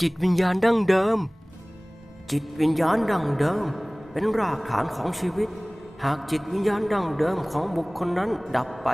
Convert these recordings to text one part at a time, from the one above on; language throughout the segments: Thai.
จิตวิญญาณดั้งเดิม จิตวิญญาณดั้งเดิม เป็นรากฐานของชีวิต หากจิตวิญญาณดั้งเดิมของบุคคลนั้นดับไป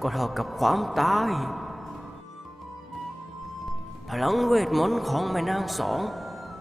ก็เท่ากับความตาย พลังเวทมนต์ของแม่นางสอง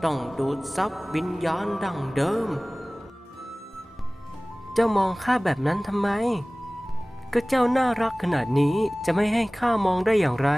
ต้องดูดซับวิญญาณดั้งเดิม เจ้ามองข้าแบบนั้นทำไม ก็เจ้าน่ารักขนาดนี้จะไม่ให้ข้ามองได้อย่างไร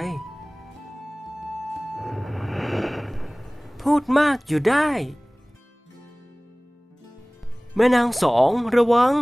พูดมากอยู่ได้ แม่นางสองระวัง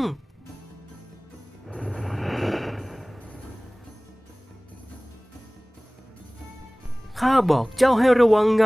ข้าบอกเจ้าให้ระวังไง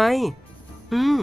อืม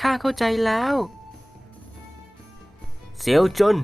ข้าเข้าใจแล้ว เสียวจน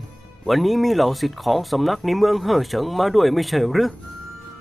วันนี้มีเหล่าสิทธิ์ของสำนักในเมืองเฮ่อเฉิงมาด้วยไม่ใช่หรือ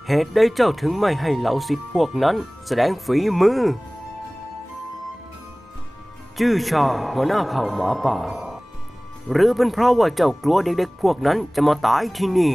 เหตุใดเจ้าถึงไม่ให้เหล่าสิทธิ์พวกนั้นแสดงฝีมือ จื้อชาหัวหน้าเผ่าหมาป่า หรือเป็นเพราะว่าเจ้ากลัวเด็กๆพวกนั้นจะมาตายที่นี่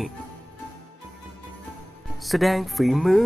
แสดงฝีมือ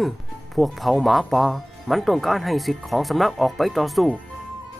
พวกเผ่าหมาป่า มันต้องการให้สิทธิ์ของสำนักออกไปต่อสู้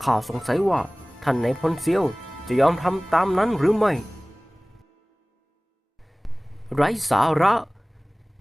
ข้าสงสัยว่าท่านในายพลเซียวจะยอมทำตามนั้นหรือไม่ ไร้สาระ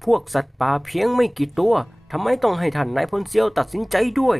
พวกสัตว์ป่าเพียงไม่กี่ตัวทำไมต้องให้ท่านนายพลเซียวตัดสินใจด้วย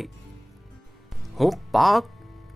หุบปาก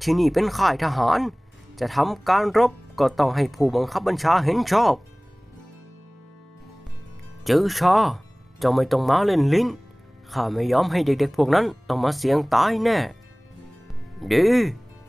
ที่นี่เป็นค่ายทหาร จะทำการรบก็ต้องให้ผู้บังคับบัญชาเห็นชอบเจอชาเจ้าไม่ต้องมาเล่นลิ้น ข้าไม่ยอมให้เด็กๆพวกนั้นต้องมาเสี่ยงตายแน่ ดี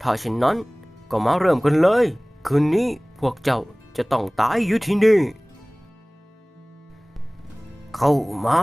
ถ้าเช่นนั้นก็มาเริ่มกันเลย คืนนี้พวกเจ้าจะต้องตายอยู่ที่นี่ เข้ามา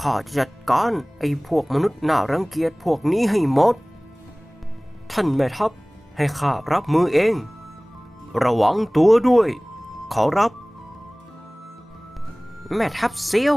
ข้าจะจัดการไอ้พวกมนุษย์น่ารังเกียจพวกนี้ให้หมด ท่านแม่ทัพให้ข้ารับมือเอง ระวังตัวด้วย ขอรับ แม่ทัพเซียว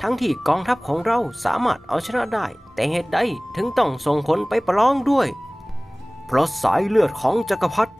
ทั้งที่กองทัพของเราสามารถเอาชนะได้ แต่เหตุใดถึงต้องส่งคนไปประลองด้วย เพราะสายเลือดของจักรพรรดิ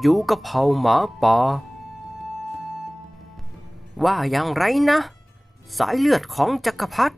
อยู่กับเผ่าหมาป่าว่าอย่างไรนะ สายเลือดของจักรพรรดิ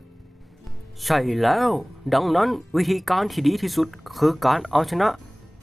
ใช่แล้ว ดังนั้นวิธีการที่ดีที่สุดคือการเอาชนะ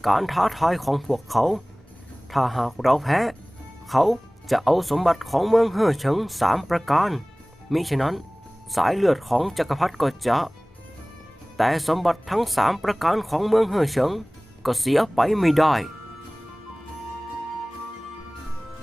การท้าทายของพวกเขา ถ้าหากเราแพ้ เขาจะเอาสมบัติของเมืองเฮ่อเฉิงสามประการ มิฉะนั้นสายเลือดของจักรพรรดิก็จะ แต่สมบัติทั้งสามประการของเมืองเฮ่อเฉิงก็เสียไปไม่ได้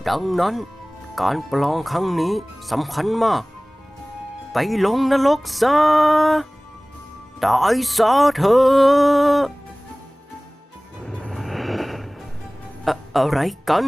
ดังนั้นการปลองครั้งนี้สำคัญมาก ไปลงนรกซะตายซะเถอะอะอะไรกัน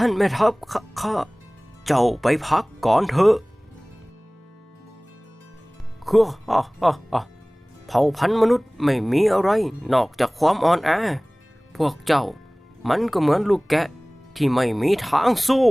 ท่านแม่ทัพข้าเจ้าไปพักก่อนเถอะคือฮ่าฮ่าฮ่าเผ่าพันธุ์มนุษย์ไม่มีอะไรนอกจากความอ่อนแอ พวกเจ้ามันก็เหมือนลูกแกะที่ไม่มีทางสู้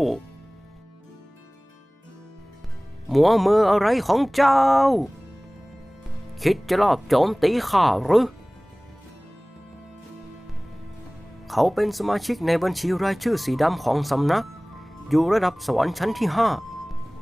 มัวเมออะไรของเจ้า คิดจะลอบโจมตีข้าหรือ เขาเป็นสมาชิกในบัญชีรายชื่อสีดำของสำนัก อยู่ระดับสวรรค์ชั้นที่ห้า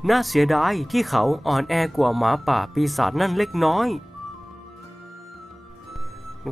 น่าเสียดายที่เขาอ่อนแอกว่าหมาป่าปีศาจนั่นเล็กน้อย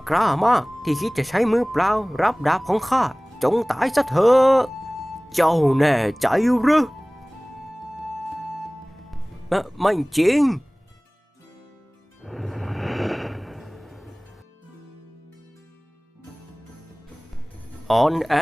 กล้ามากที่คิดจะใช้มือเปล่ารับดาบของข้า จงตายซะเถอะเจ้าแน่ใจหรือไม่จริง อ่อนแอ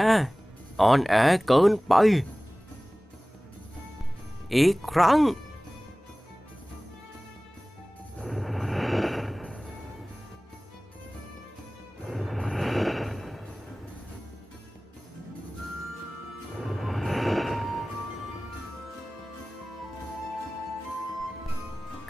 อ่อนแอเกินไป อีกครั้ง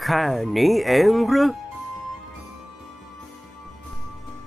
แค่นี้เองหรือ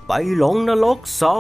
ไปลงนรกซะ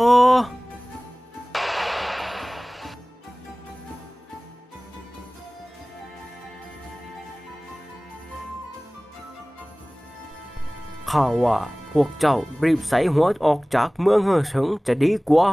ข้าว่าพวกเจ้ารีบใส่หัวออกจากเมืองเฮอเฉิงจะดีกว่า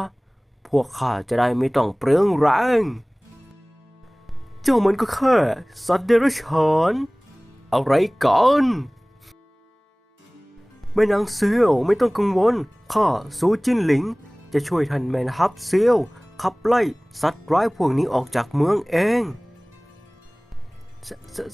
พวกข้าจะได้ไม่ต้องเปลืองแรง เจ้ามันก็แค่สัตว์เดรัจฉานอะไรกันแม่นางเซียวไม่ต้องกังวล ข้าซูจินหลิง จะช่วยท่านแม่ทัพเซียวขับไล่สัตว์ร้ายพวกนี้ออกจากเมืองเอง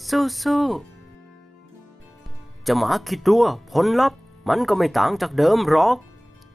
สู้สู้ จะหมาคิดตัวผลลัพธ์มันก็ไม่ต่างจากเดิมหรอก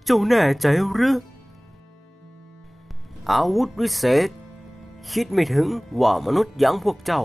เจ้าแน่ใจหรือ อาวุธวิเศษ คิดไม่ถึงว่ามนุษย์อย่างพวกเจ้า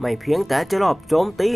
ไม่เพียงแต่จะรอบโจมตี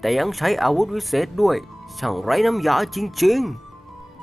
แต่ยังใช้อาวุธวิเศษด้วย ช่างไร้น้ำยาจริง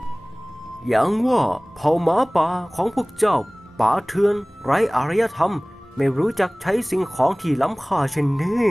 ๆ อย่างว่าเผ่าหมาป่าของพวกเจ้าป่าเทือนไร้อารยธรรม ไม่รู้จักใช้สิ่งของที่ล้ำค่าเช่นนี้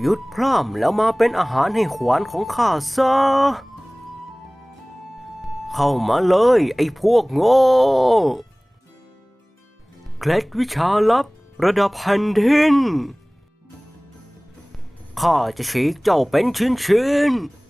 หยุดพร่ำแล้วมาเป็นอาหารให้ขวานของข้าซะ เข้ามาเลยไอ้พวกโง่ เคล็ดวิชาลับระดับแผ่นดิน ข้าจะฉีกเจ้าเป็นชิ้นๆ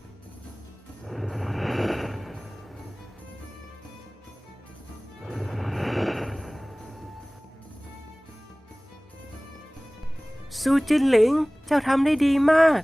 ซูจินหลิง เจ้าทำได้ดีมาก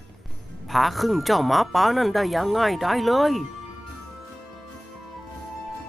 พาครึ่งเจ้าหมาป่านั่นได้อย่างง่ายได้เลย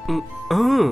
อืมเออ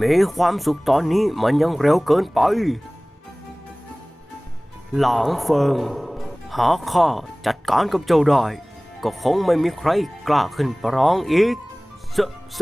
มีความสุขตอนนี้มันยังเร็วเกินไป หลางเฟิง หาข้าจัดการกับเจ้าได้ ก็คงไม่มีใครกล้าขึ้นประลองอีก สส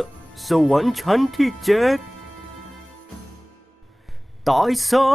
สวรรค์ชั้นที่เจ็ด ตายซะ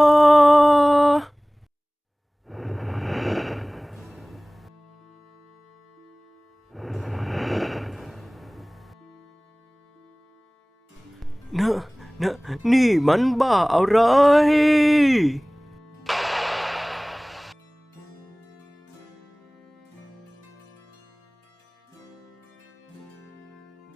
เนอะเนอะนี่มันบ้าอะไร